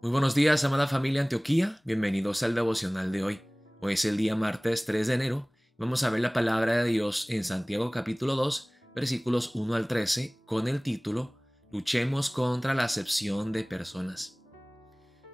Muy buenos días, amada familia Antioquía. Bienvenidos al devocional de hoy. Hoy es el día martes 3 de enero. Vamos a ver la palabra de Dios en Santiago capítulo 2, versículos 1 al 13, con el título Luchemos contra la acepción de personas.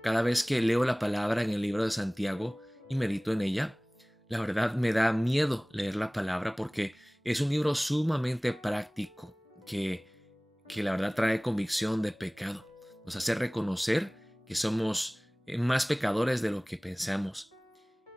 Cada vez que leo la palabra en el libro de Santiago y medito en ella, la verdad me da miedo leer la palabra porque es un libro sumamente práctico que, que la verdad trae convicción de pecado. Nos hace reconocer que somos eh, más pecadores de lo que pensamos.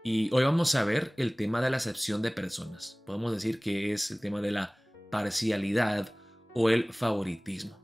Y hoy vamos a ver el tema de la acepción de personas. Podemos decir que es el tema de la parcialidad o el favoritismo.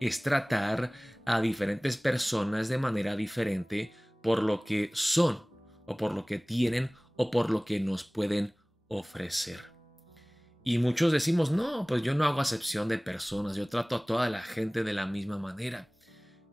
Es tratar a diferentes personas de manera diferente por lo que son o por lo que tienen o por lo que nos pueden ofrecer. Y muchos decimos, no, pues yo no hago acepción de personas, yo trato a toda la gente de la misma manera.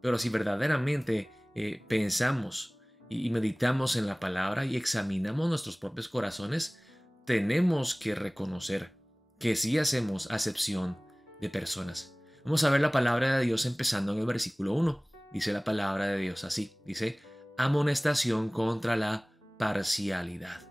Pero si verdaderamente eh, pensamos y meditamos en la palabra y examinamos nuestros propios corazones, tenemos que reconocer que sí hacemos acepción de personas. Vamos a ver la palabra de Dios empezando en el versículo 1. Dice la palabra de Dios así. Dice, amonestación contra la parcialidad.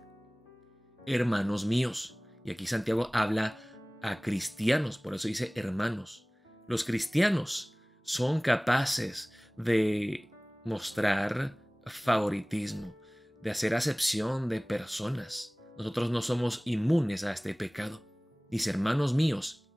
Hermanos míos. Y aquí Santiago habla a cristianos, por eso dice hermanos. Los cristianos son capaces de mostrar favoritismo, de hacer acepción de personas. Nosotros no somos inmunes a este pecado. Dice, hermanos míos,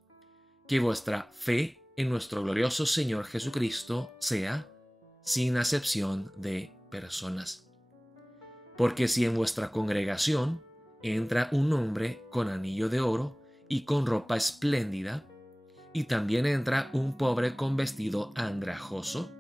que vuestra fe en nuestro glorioso Señor Jesucristo sea sin acepción de personas. Porque si en vuestra congregación entra un hombre con anillo de oro y con ropa espléndida, y también entra un pobre con vestido andrajoso,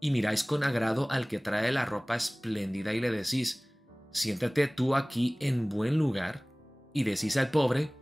y miráis con agrado al que trae la ropa espléndida y le decís, siéntate tú aquí en buen lugar, y decís al pobre,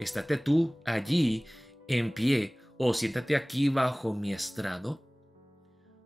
estate tú allí en pie, o siéntate aquí bajo mi estrado.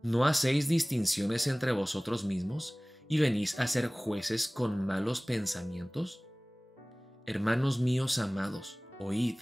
¿No hacéis distinciones entre vosotros mismos y venís a ser jueces con malos pensamientos? Hermanos míos amados, oíd.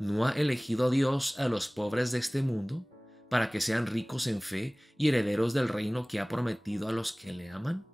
¿No ha elegido Dios a los pobres de este mundo para que sean ricos en fe y herederos del reino que ha prometido a los que le aman?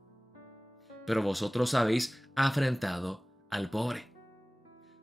Pero vosotros habéis afrentado al pobre.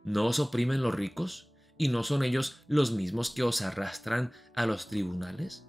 ¿No os oprimen los ricos? ¿Y no son ellos los mismos que os arrastran a los tribunales?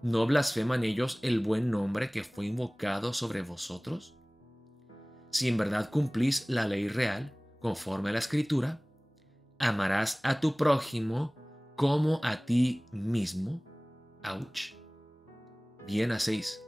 ¿No blasfeman ellos el buen nombre que fue invocado sobre vosotros? Si en verdad cumplís la ley real, conforme a la escritura, amarás a tu prójimo como a ti mismo. Ouch. Bien hacéis.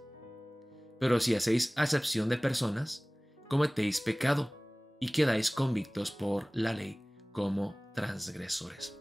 Pero si hacéis acepción de personas, cometéis pecado y quedáis convictos por la ley como transgresores.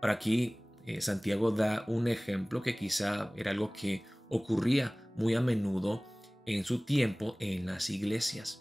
Ahora aquí eh, Santiago da un ejemplo que quizá era algo que ocurría muy a menudo en su tiempo en las iglesias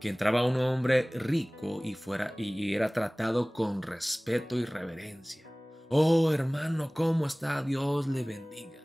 que entraba un hombre rico y fuera y era tratado con respeto y reverencia. Oh hermano, ¿cómo está? Dios le bendiga.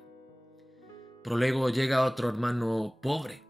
Pero luego llega otro hermano pobre,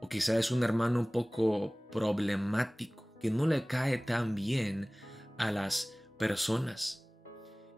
o quizá es un hermano un poco problemático, que no le cae tan bien a las personas.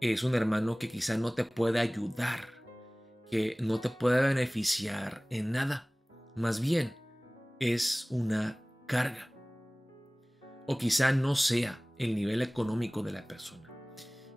Es un hermano que quizá no te puede ayudar, que no te puede beneficiar en nada. Más bien, es una carga. O quizá no sea el nivel económico de la persona.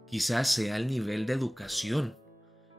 Quizás sea el nivel de educación.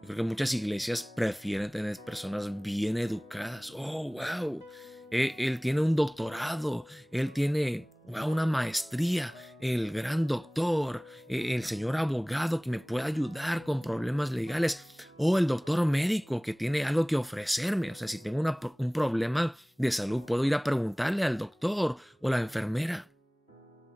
Yo creo que muchas iglesias prefieren tener personas bien educadas. Oh, wow. Él, él tiene un doctorado. Él tiene una maestría, el gran doctor, e, el señor abogado que me pueda ayudar con problemas legales, o el doctor médico que tiene algo que ofrecerme. O sea, si tengo un problema de salud, puedo ir a preguntarle al doctor o la enfermera.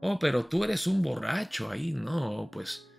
Oh, pero tú eres un borracho ahí. No, pues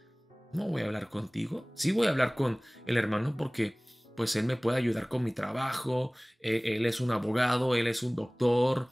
no voy a hablar contigo. Sí voy a hablar con el hermano porque pues él me puede ayudar con mi trabajo, e, él es un abogado, él es un doctor,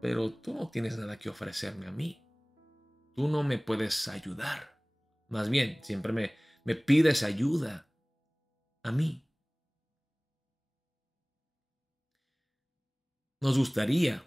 pero tú no tienes nada que ofrecerme a mí. Tú no me puedes ayudar. Más bien, siempre me, me pides ayuda a mí. Nos gustaría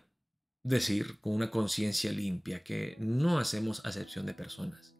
decir con una conciencia limpia que no hacemos acepción de personas.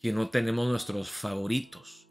que no tenemos nuestros favoritos,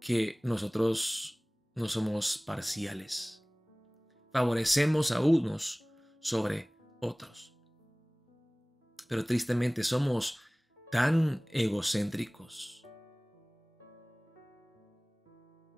que nosotros no somos parciales. Favorecemos a unos sobre otros. Pero tristemente somos tan egocéntricos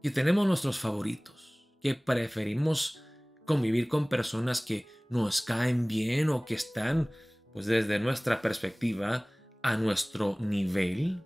que tenemos nuestros favoritos, que preferimos convivir con personas que nos caen bien o que están, pues desde nuestra perspectiva, a nuestro nivel.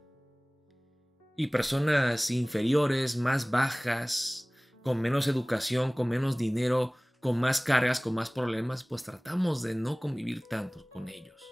Y personas inferiores, más bajas, con menos educación, con menos dinero, con más cargas, con más problemas, pues tratamos de no convivir tanto con ellos.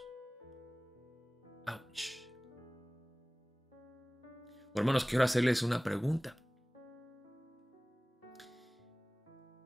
Ouch. Hermanos, quiero hacerles una pregunta.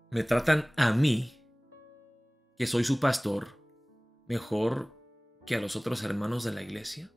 ¿Me tratan a mí, que soy su pastor, mejor que a los otros hermanos de la iglesia?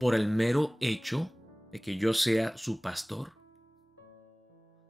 ¿Por el mero hecho de que yo sea su pastor?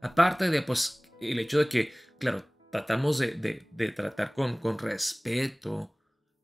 Aparte de, pues, el hecho de que, claro, tratamos de, tratar con, con respeto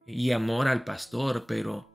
y amor al pastor, pero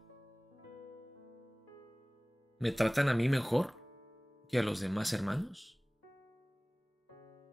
¿me tratan a mí mejor que a los demás hermanos?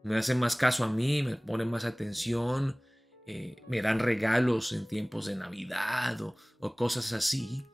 ¿Me hacen más caso a mí? ¿Me ponen más atención? Eh, ¿Me dan regalos en tiempos de Navidad o, o cosas así?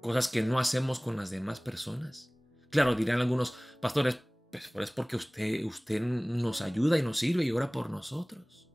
Cosas que no hacemos con las demás personas. Claro, dirán algunos pastores, pues, es porque usted, usted nos ayuda y nos sirve y ora por nosotros.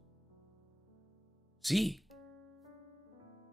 Sí.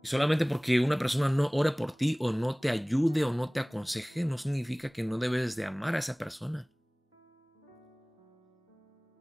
Y solamente porque una persona no ora por ti o no te ayude o no te aconseje, no significa que no debes de amar a esa persona.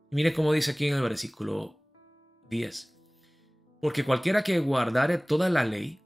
Mire cómo dice aquí en el versículo 10. Porque cualquiera que guardare toda la ley,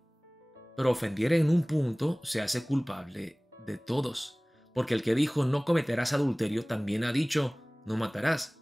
pero ofendiere en un punto, se hace culpable de todos. Porque el que dijo no cometerás adulterio también ha dicho no matarás.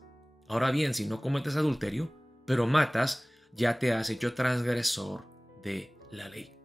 Ahora bien, si no cometes adulterio, pero matas, ya te has hecho transgresor de la ley.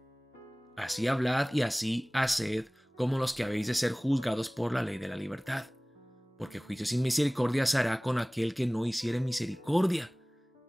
Así hablad y así haced como los que habéis de ser juzgados por la ley de la libertad. Porque juicio sin misericordia se hará con aquel que no hiciere misericordia,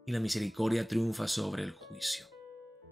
y la misericordia triunfa sobre el juicio.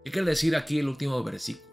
¿Qué quiere decir aquí el último versículo?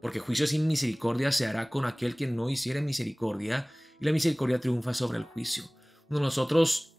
Porque juicio sin misericordia se hará con aquel que no hiciere misericordia, y la misericordia triunfa sobre el juicio. Nosotros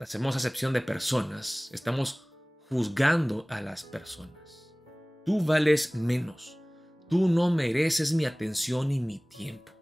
hacemos acepción de personas, estamos juzgando a las personas. Tú vales menos, tú no mereces mi atención y mi tiempo.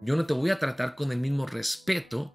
Yo no te voy a tratar con el mismo respeto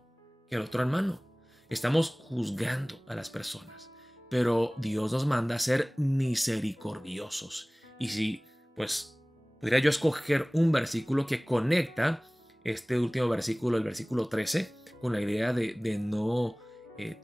que el otro hermano. Estamos juzgando a las personas, pero Dios nos manda a ser misericordiosos y si, pues, pudiera yo escoger un versículo que conecta este último versículo, el versículo 13, con la idea de, no eh,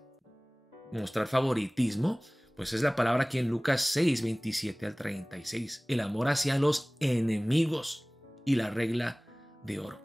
mostrar favoritismo, pues es la palabra aquí en Lucas 6, 27 al 36. El amor hacia los enemigos y la regla de oro.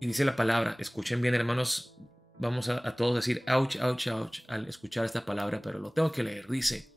Y dice la palabra, escuchen bien hermanos, vamos a, a todos decir, ouch, ouch, ouch, al escuchar esta palabra, pero lo tengo que leer. Dice,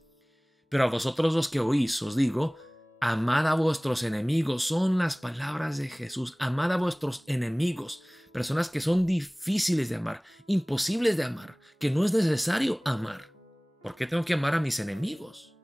pero a vosotros los que oís os digo, amad a vuestros enemigos. Son las palabras de Jesús. Amad a vuestros enemigos. Personas que son difíciles de amar, imposibles de amar, que no es necesario amar. ¿Por qué tengo que amar a mis enemigos?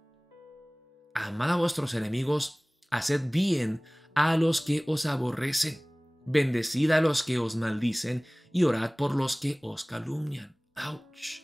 Amad a vuestros enemigos, haced bien a los que os aborrecen, bendecid a los que os maldicen y orad por los que os calumnian. ¡Auch!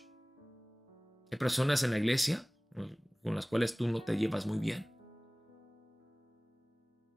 Hay personas en la iglesia, con las cuales tú no te llevas muy bien.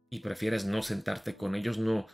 Y prefieres no sentarte con ellos, no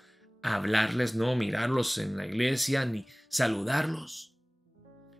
hablarles, no mirarlos en la iglesia, ni saludarlos.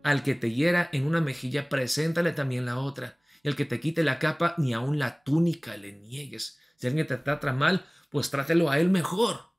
Al que te hiera en una mejilla, preséntale también la otra. Y al que te quite la capa, ni aun la túnica le niegues. Si alguien te trata mal, pues trátelo a él mejor.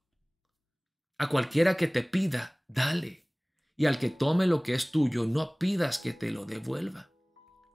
A cualquiera que te pida, dale. Y al que tome lo que es tuyo, no pidas que te lo devuelva.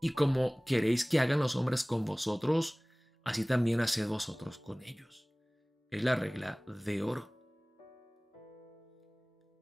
Y como queréis que hagan los hombres con vosotros, así también haced vosotros con ellos. Es la regla de oro.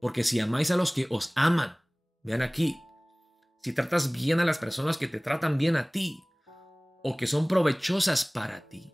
Porque si amáis a los que os aman, vean aquí, si tratas bien a las personas que te tratan bien a ti, o que son provechosas para ti,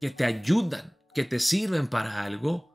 que te ayudan, que te sirven para algo,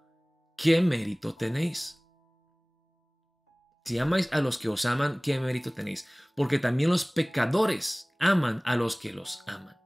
¿qué mérito tenéis? Si amáis a los que os aman, ¿qué mérito tenéis? Porque también los pecadores aman a los que los aman.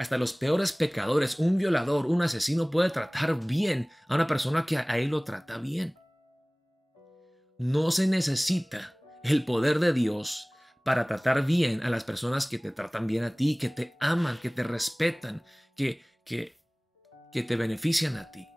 hasta los peores pecadores, un violador, un asesino puede tratar bien a una persona que a él lo trata bien. No se necesita el poder de Dios para tratar bien a las personas que te tratan bien a ti, que te aman, que te respetan, que, que, que te benefician a ti.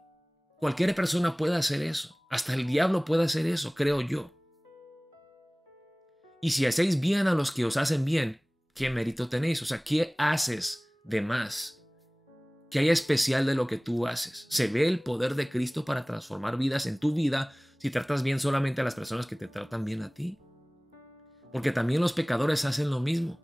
Cualquier persona puede hacer eso. Hasta el diablo puede hacer eso, creo yo. Y si hacéis bien a los que os hacen bien, ¿qué mérito tenéis? O sea, ¿qué haces de más? ¿Qué hay especial de lo que tú haces? ¿Se ve el poder de Cristo para transformar vidas en tu vida si tratas bien solamente a las personas que te tratan bien a ti? Porque también los pecadores hacen lo mismo.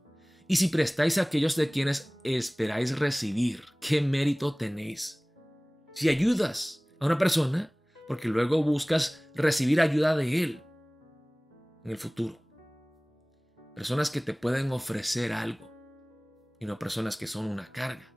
Y si prestáis a aquellos de quienes esperáis recibir, ¿qué mérito tenéis? Si ayudas a una persona, porque luego buscas recibir ayuda de él en el futuro. Personas que te pueden ofrecer algo y no personas que son una carga.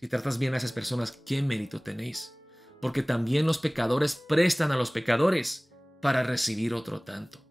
Si tratas bien a esas personas, ¿qué mérito tenéis? Porque también los pecadores prestan a los pecadores para recibir otro tanto.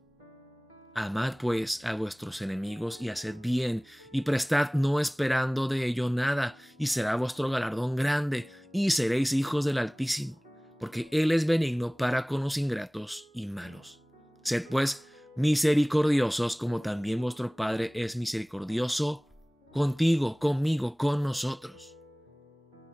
Amad pues a vuestros enemigos y haced bien, y prestad no esperando de ello nada, y será vuestro galardón grande, y seréis hijos del Altísimo, porque Él es benigno para con los ingratos y malos. Sed pues misericordiosos como también vuestro Padre es misericordioso contigo, conmigo, con nosotros.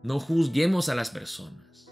No juzguemos a las personas.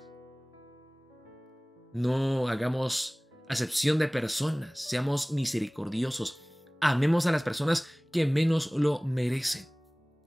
No hagamos acepción de personas, seamos misericordiosos, amemos a las personas que menos lo merecen.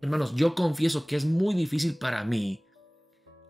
Hermanos, yo confieso que es muy difícil para mí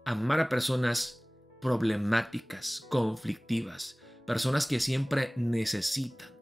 amar a personas problemáticas, conflictivas, personas que siempre necesitan,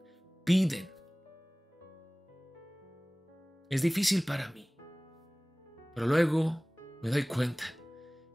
piden. Es difícil para mí. Pero luego me doy cuenta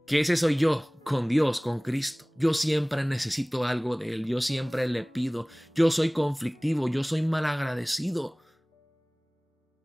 que ese soy yo con Dios, con Cristo. Yo siempre necesito algo de Él, yo siempre le pido, yo soy conflictivo, yo soy malagradecido.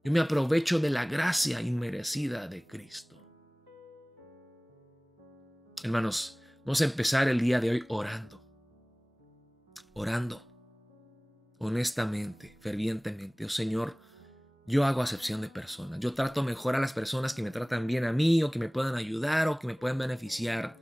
Yo me aprovecho de la gracia inmerecida de Cristo. Hermanos, vamos a empezar el día de hoy orando. Orando. Honestamente, fervientemente. Oh Señor, yo hago acepción de personas. Yo trato mejor a las personas que me tratan bien a mí o que me puedan ayudar o que me pueden beneficiar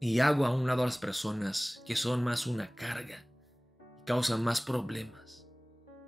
y hago a un lado a las personas que son más una carga causan más problemas.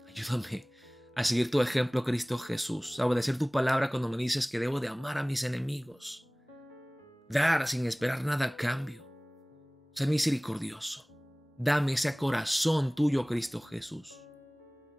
Ayúdame a seguir tu ejemplo, Cristo Jesús, a obedecer tu palabra cuando me dices que debo de amar a mis enemigos, dar sin esperar nada a cambio, ser misericordioso. Dame ese corazón tuyo, Cristo Jesús,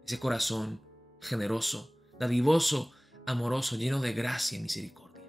ese corazón generoso, dadivoso, amoroso, lleno de gracia y misericordia.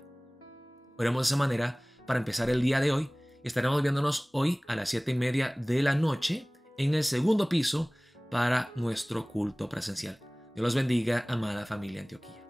Oremos de esa manera para empezar el día de hoy Estaremos viéndonos hoy a las 7 y media de la noche en el segundo piso para nuestro culto presencial. Dios los bendiga, amada familia Antioquía.